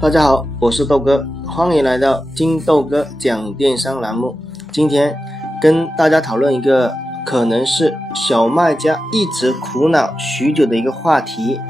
大家好，我是豆哥，欢迎来到金豆哥讲电商栏目。今天跟大家讨论一个可能是小卖家一直苦恼许久的一个话题：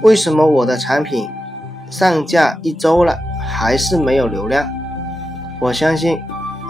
为什么我的产品上架一周了还是没有流量？我相信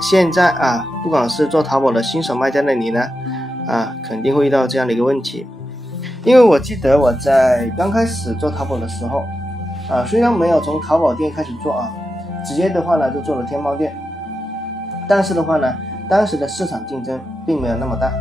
现在啊，不管是做淘宝的新手卖家的你呢，啊，肯定会遇到这样的一个问题。因为我记得我在刚开始做淘宝的时候。啊，虽然没有从淘宝店开始做啊，直接的话呢就做了天猫店，但是的话呢，当时的市场竞争并没有那么大，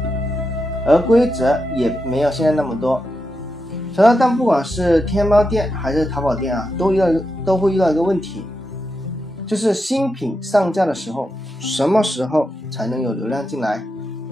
而规则也没有现在那么多。所以，但不管是天猫店还是淘宝店啊，都遇到都会遇到一个问题，就是新品上架的时候，什么时候才能有流量进来，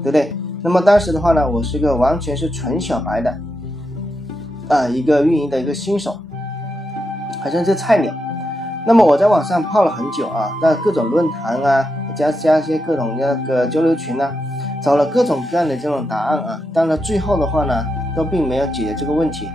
对不对？那么当时的话呢，我是一个完全是纯小白的啊，一个运营的一个新手。好像是菜鸟，那么我在网上泡了很久啊，在各种论坛啊，加加一些各种那个交流群呢，找了各种各样的这种答案啊，但是最后的话呢，都并没有解决这个问题。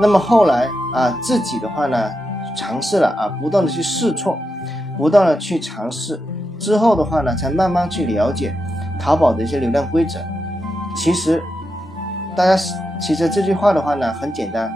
那么后来啊，自己的话呢，尝试了啊，不断的去试错，不断的去尝试，之后的话呢，才慢慢去了解淘宝的一些流量规则。其实，大家其实这句话的话呢，很简单。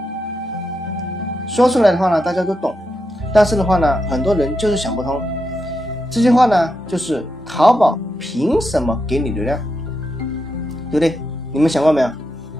说出来的话呢，大家都懂，但是的话呢，很多人就是想不通。这句话呢，就是淘宝凭什么给你流量，对不对？你们想过没有？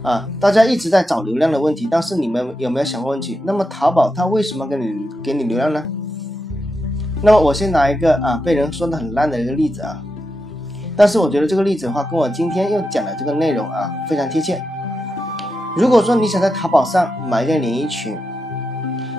啊，大家一直在找流量的问题，但是你们有没有想过问题？那么淘宝它为什么给你给你流量呢？那么我先拿一个啊被人说的很烂的一个例子啊，但是我觉得这个例子的话，跟我今天要讲的这个内容啊非常贴切。如果说你想在淘宝上买一个连衣裙。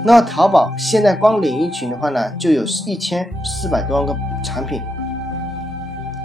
那淘宝现在光领域群的话呢，就有一千四百多万个产品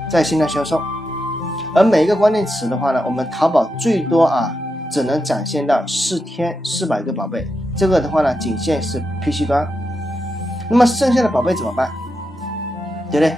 在线上销售，而每一个关键词的话呢，我们淘宝最多啊只能展现到四天四百个宝贝，这个的话呢仅限是 PC 端。那么剩下的宝贝怎么办？对不对？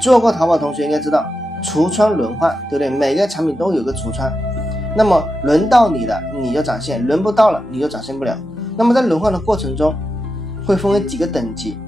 做过淘宝同学应该知道，橱窗轮换，对不对？每个产品都有个橱窗，那么轮到你的你就展现，轮不到了你就展现不了。那么在轮换的过程中，会分为几个等级。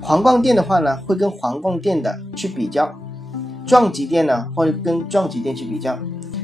皇冠店的话呢，会跟皇冠店的去比较；撞级店呢，会跟撞级店去比较；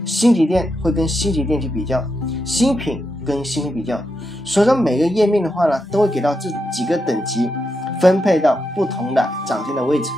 星级店会跟星级店去比较；新品跟新品比较。所以说每个页面的话呢，都会给到这几个等级，分配到不同的展现的位置。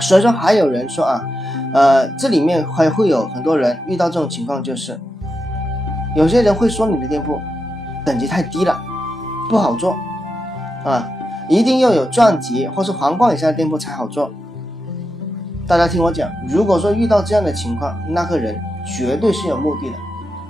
所以说还有人说啊，呃，这里面还会有很多人遇到这种情况，就是有些人会说你的店铺。等级太低了，不好做啊！一定要有钻级或是皇冠以上的店铺才好做。大家听我讲，如果说遇到这样的情况，那个人绝对是有目的的，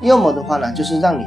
要么的话呢，就是让你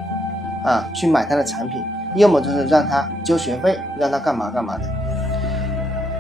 啊去买他的产品，要么就是让他交学费，让他干嘛干嘛的。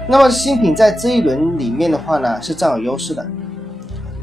那么新品在这一轮里面的话呢，是占有优势的，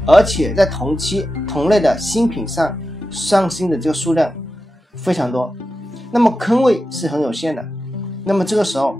而且在同期同类的新品上上新的这个数量非常多。那么坑位是很有限的，那么这个时候，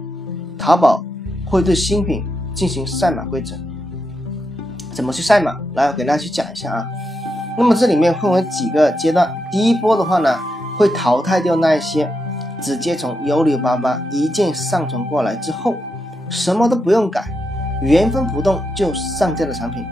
淘宝会对新品进行赛马规则。怎么去赛马？来，我给大家去讲一下啊。那么这里面分为几个阶段，第一波的话呢，会淘汰掉那一些直接从幺六八八一键上传过来之后，什么都不用改，原封不动就上架的产品。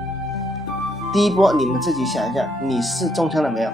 第一波你们自己想一下，你是中枪了没有？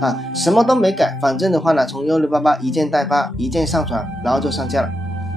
啊，什么都没改，反正的话呢，从幺六八八一键代发，一键上传，然后就上架了，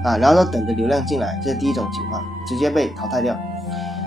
啊，然后等着流量进来，这是第一种情况，直接被淘汰掉。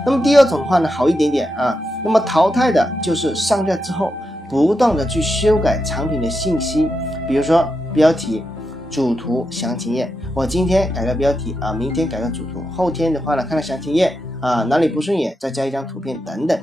那么第二种的话呢，好一点点啊，那么淘汰的就是上架之后，不断的去修改产品的信息，比如说标题、主图、详情页，我今天改个标题啊，明天改个主图，后天的话呢，看到详情页啊，哪里不顺眼，再加一张图片等等，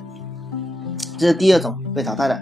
这是第二种被淘汰的。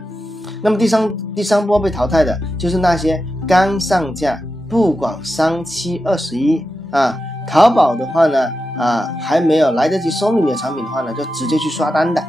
那么第三第三波被淘汰的就是那些刚上架，不管三七二十一啊，淘宝的话呢啊还没有来得及收你的产品的话呢，就直接去刷单的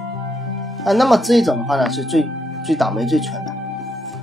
啊。那么这一种的话呢是最最倒霉最蠢的。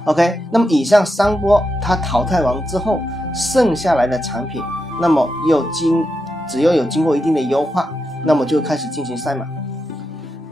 OK，那么以上三波它淘汰完之后，剩下来的产品，那么又经只要有经过一定的优化，那么就开始进行赛马，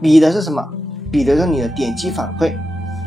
比的是什么？比的是你的点击反馈。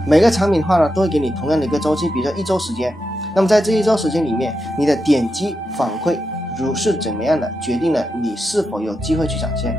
每个产品的话呢，都会给你同样的一个周期，比如说一周时间。那么在这一周时间里面，你的点击反馈如是怎么样的，决定了你是否有机会去展现。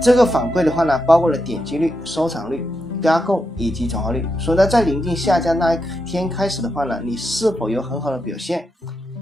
这个反馈的话呢，包括了点击率、收藏率、加购以及转化率。所以呢，在临近下架那一天开始的话呢，你是否有很好的表现，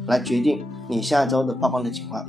来决定你下周的曝光的情况。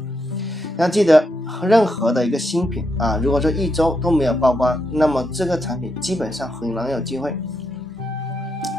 要记得，任何的一个新品啊，如果说一周都没有曝光，那么这个产品基本上很难有机会。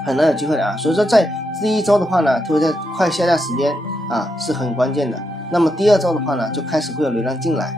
很难有机会的啊，所以说在第一周的话呢，特别在快下架时间啊是很关键的。那么第二周的话呢，就开始会有流量进来。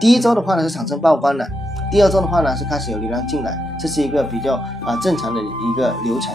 第一周的话呢是产生曝光的，第二周的话呢是开始有流量进来，这是一个比较啊正常的一个流程。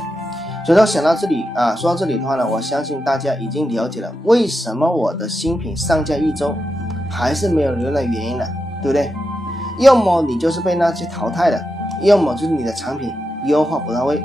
所以说想到这里啊，说到这里的话呢，我相信大家已经了解了为什么我的新品上架一周还是没有流量原因了，对不对？要么你就是被那些淘汰的，要么就是你的产品优化不到位。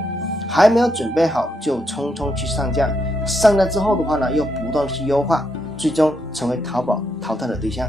还没有准备好就匆匆去上架，上架之后的话呢，又不断去优化，最终成为淘宝淘汰的对象。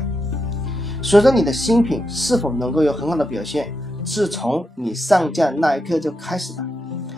所以说，你的新品是否能够有很好的表现，是从你上架那一刻就开始的，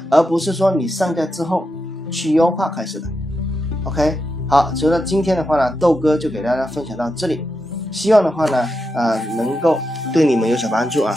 而不是说你上架之后去优化开始的。OK，好，所以说今天的话呢，豆哥就给大家分享到这里，希望的话呢，呃，能够对你们有所帮助啊。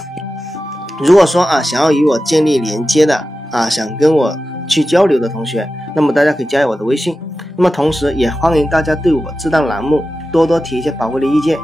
如果说啊，想要与我建立连接的。啊，想跟我去交流的同学，那么大家可以加下我的微信。那么同时也欢迎大家对我这档栏目多多提一些宝贵的意见。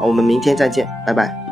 我们明天再见，拜拜。